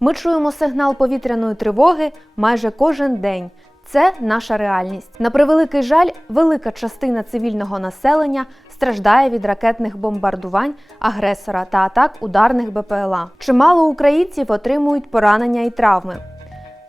Ми чуємо сигнал повітряної тривоги майже кожен день. Це наша реальність. На превеликий жаль, велика частина цивільного населення страждає від ракетних бомбардувань агресора та атак ударних БПЛА. Чимало українців отримують поранення і травми.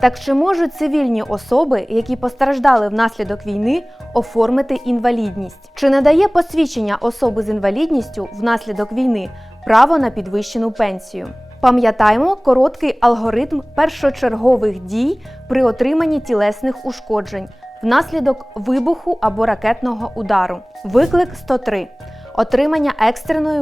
Так чи можуть цивільні особи, які постраждали внаслідок війни, оформити інвалідність? Чи не дає посвідчення особи з інвалідністю внаслідок війни право на підвищену пенсію? Пам'ятаємо короткий алгоритм першочергових дій при отриманні тілесних ушкоджень внаслідок вибуху або ракетного удару. Виклик 103. Отримання екстреної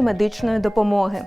медичної допомоги.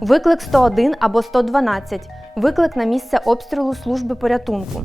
Виклик 101 або 112. Виклик на місце обстрілу служби порятунку.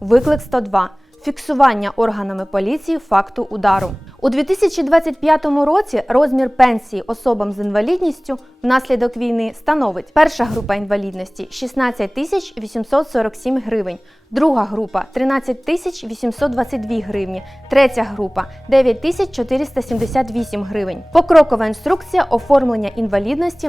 Виклик 102. Фіксування органами поліції факту удару. У 2025 році розмір пенсії особам з інвалідністю внаслідок війни становить перша група інвалідності 16 тисяч 847 гривень, друга група 13 тисяч 822 гривні, третя група 9 тисяч 478 гривень. Покрокова інструкція оформлення інвалідності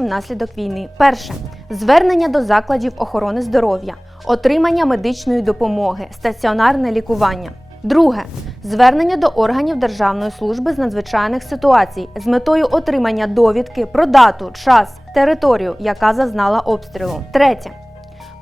внаслідок війни. Перше звернення до закладів охорони здоров'я, отримання медичної допомоги, стаціонарне лікування. Друге звернення до органів Державної служби з надзвичайних ситуацій з метою отримання довідки про дату, час, територію, яка зазнала обстрілу. Третє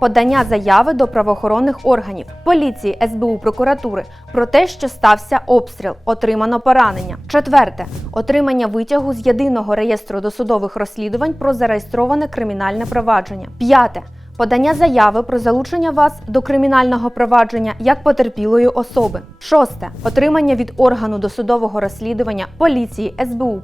подання заяви до правоохоронних органів, поліції, СБУ, прокуратури про те, що стався обстріл, отримано поранення. Четверте отримання витягу з єдиного реєстру досудових розслідувань про зареєстроване кримінальне провадження. П'яте подання заяви про залучення вас до кримінального провадження як потерпілої особи. Шосте отримання від органу досудового розслідування поліції, СБУ,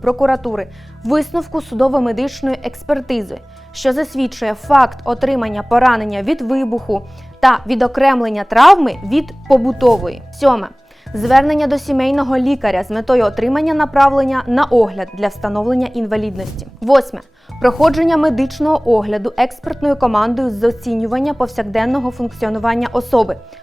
прокуратури висновку судово-медичної експертизи, що засвідчує факт отримання поранення від вибуху та відокремлення травми від побутової. Сьоме Звернення до сімейного лікаря з метою отримання направлення на огляд для встановлення інвалідності. Восьме. Проходження медичного огляду експертною командою з оцінювання повсякденного функціонування особи,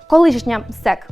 колишня СЕК.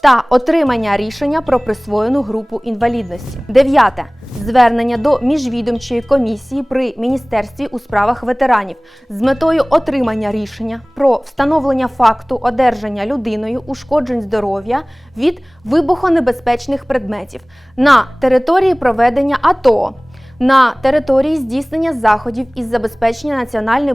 Та отримання рішення про присвоєну групу інвалідності. Дев'яте звернення до міжвідомчої комісії при міністерстві у справах ветеранів з метою отримання рішення про встановлення факту одержання людиною ушкоджень здоров'я від вибухонебезпечних предметів на території проведення АТО. На території здійснення заходів із забезпечення національної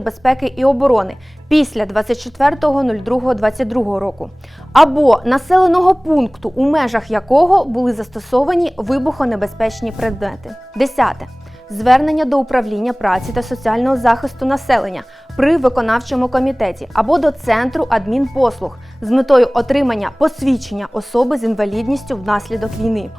безпеки і оборони після 24.02.22 року або населеного пункту, у межах якого були застосовані вибухонебезпечні предмети. Десяте. Звернення до управління праці та соціального захисту населення при виконавчому комітеті або до центру адмінпослуг з метою отримання посвідчення особи з інвалідністю внаслідок війни.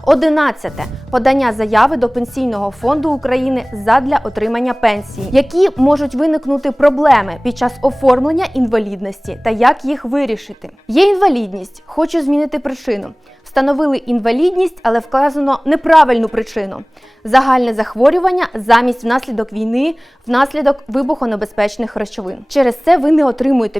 Одинадцяте подання заяви до Пенсійного фонду України задля отримання пенсії, які можуть виникнути проблеми під час оформлення інвалідності та як їх вирішити. Є інвалідність, хочу змінити причину. Встановили інвалідність, але вказано неправильну причину: загальне захворювання замість внаслідок війни, внаслідок вибухонебезпечних речовин. Через це ви не отримуєте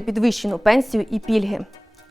підвищену пенсію і пільги.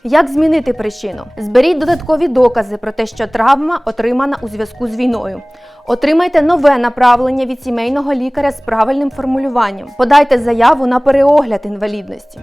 Як змінити причину? Зберіть додаткові докази про те, що травма отримана у зв'язку з війною. Отримайте нове направлення від сімейного лікаря з правильним формулюванням. Подайте заяву на переогляд інвалідності.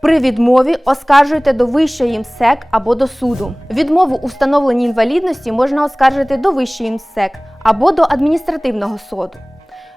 При відмові оскаржуйте до вищої МСЕК або до суду. Відмову у встановленні інвалідності можна оскаржити до вищої МСЕК або до адміністративного суду.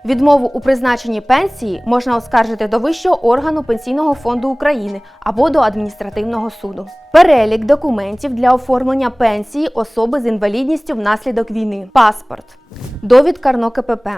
Відмову у призначенні пенсії можна оскаржити до вищого органу Пенсійного фонду України або до адміністративного суду. Перелік документів для оформлення пенсії особи з інвалідністю внаслідок війни: паспорт, довідка РНО КПП,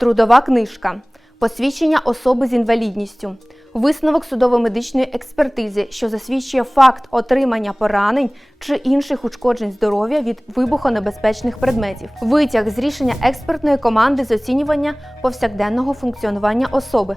трудова книжка, посвідчення особи з інвалідністю, висновок судово-медичної експертизи, що засвідчує факт отримання поранень чи інших ушкоджень здоров'я від вибухонебезпечних предметів, витяг з рішення експертної команди з оцінювання повсякденного функціонування особи,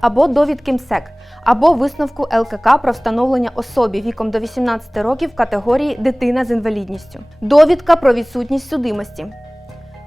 або, довідки МСЕК, або висновку ЛКК про встановлення особі віком до 18 років категорії дитина з інвалідністю, довідка про відсутність судимості.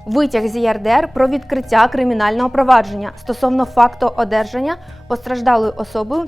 Витяг з ЄРДР про відкриття кримінального провадження стосовно факту одержання постраждалою особою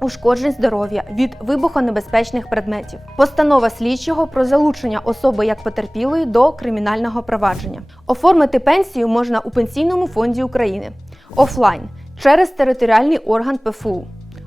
ушкоджень здоров'я від вибухонебезпечних предметів, постанова слідчого про залучення особи як потерпілої до кримінального провадження. Оформити пенсію можна у Пенсійному фонді України офлайн через територіальний орган ПФУ.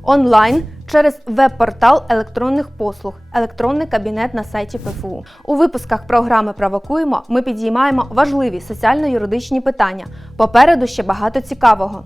Онлайн через веб-портал електронних послуг, електронний кабінет на сайті ПФУ. У випусках програми Провокуємо ми підіймаємо важливі соціально-юридичні питання. Попереду ще багато цікавого.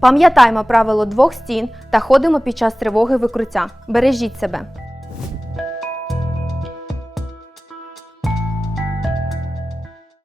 Пам'ятаємо правило двох стін та ходимо під час тривоги викриття. Бережіть себе.